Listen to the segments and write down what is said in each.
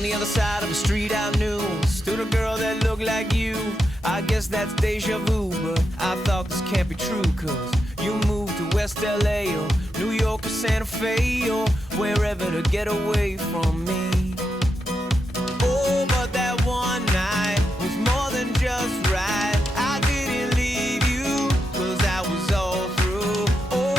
On the other side of the street I knew. Stood a girl that looked like you. I guess that's deja vu But I thought this can't be true Cause you moved to West LA Or New York or Santa Fe Or wherever to get away from me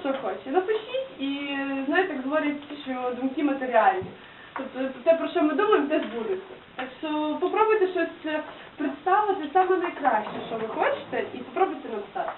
що хоче? Напишіть і знаєте, як говорять, що думки матеріальні. Тобто те, про що ми думаємо, те збудеться. Так що попробуйте щось е, представити саме найкраще, що ви хочете, і попробуйте написати.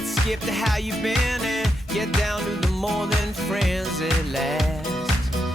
Let's skip to how you've been and get down to the more than friends at last.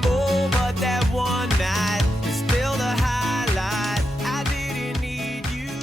Oh, but that one night is still the highlight. I didn't need you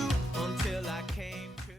until I came to.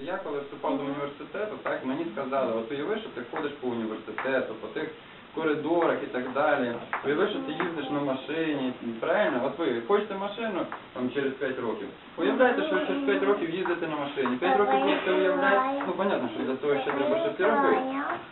Я коли вступав до університету, так мені сказали, от уяви, що ти ходиш по університету, по тих коридорах і так далі. Уяви, що ти їздиш на машині, правильно? От ви хочете машину там через 5 років. Уявляєте, що ви через 5 років їздите на машині. 5 років можете уявляти, ну понятно, що для того ще треба щось робити.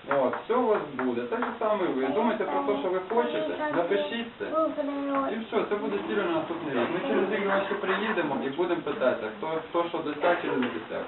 От, все у вас буде. Так же саме і ви. Думайте про те, що ви хочете, напишіть це. І все, це буде ціль на наступний рік. Ми через рік до ще приїдемо і будемо питати, хто, хто що досяг чи не досяг.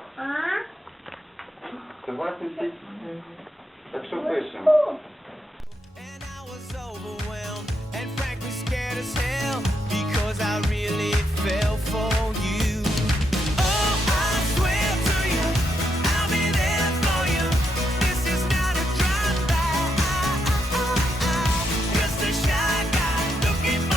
Согласні всі? Так що пишемо. over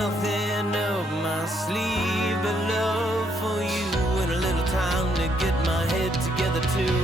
nothing up my sleeve but love for you and a little time to get my head together too.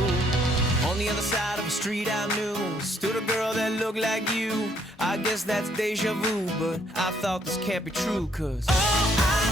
On the other side of the street I knew stood a girl that looked like you. I guess that's deja vu, but I thought this can't be true, cause oh, I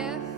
if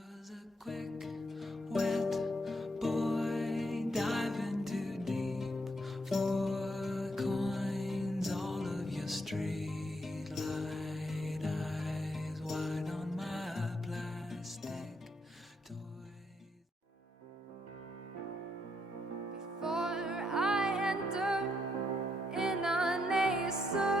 so